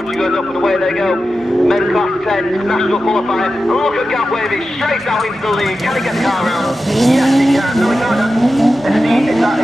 country goes up and away they go. Men class 10, national qualifier. Look at Gav Wavy, straight out into the lead. Can he get the car around? Yes, he can. No, he can't. It's the, it's that,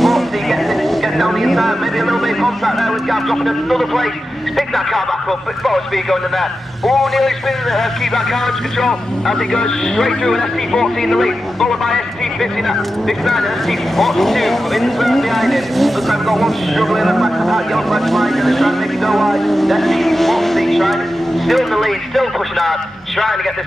Monty gets, in, gets down the inside, maybe a little bit of contact there with Gav, dropping another place. Pick that car back up, but more speed going in there. Oh, nearly spinning, uh, keep that car under control as he goes straight through an ST14 in the lead, followed by ST59 and ST42 in the third behind him. Looks like we've got one struggling at the back of that yellow flash line and they're trying to make it go wide. ST14 trying, still in the lead, still pushing hard, trying to get this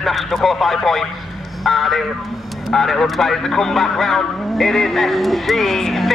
national qualified point. And it, and it looks like it's a comeback round. It is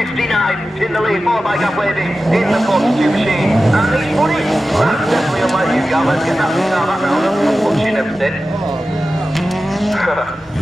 ST59 in the lead, followed by Gav Wavy in the 42 machine. And he's running. That's definitely unlike you, Gav. Let's get that car back round. Clutching everything.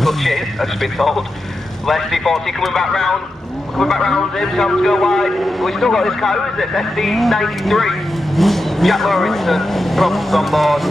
Clutching, I've been told. ST40 coming back round. Coming back round him, time to go wide. We've still got this car. Who is this? ST93. Jack Lawrenson, problems on board.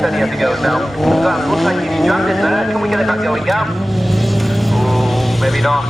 Said he had to go now. That looks like he's stranded there. Can we get it back going, Gav? Ooh, maybe not.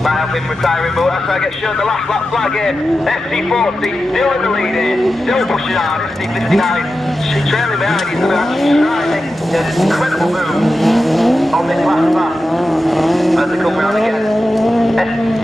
Him retiring, but that's why I get shown the last lap flag here. ST40 still in the lead here, still pushing hard. ST59 trailing behind. He's going to actually an incredible move on this last lap as they come round again.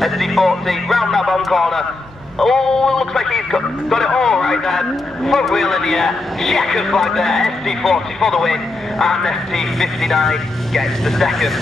ST40 round that bottom corner. Oh, it looks like he's got, got it all right there. Front wheel in the air. Checker flag there. ST40 for the win. And ST59 gets the second.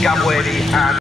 Gav Wavy and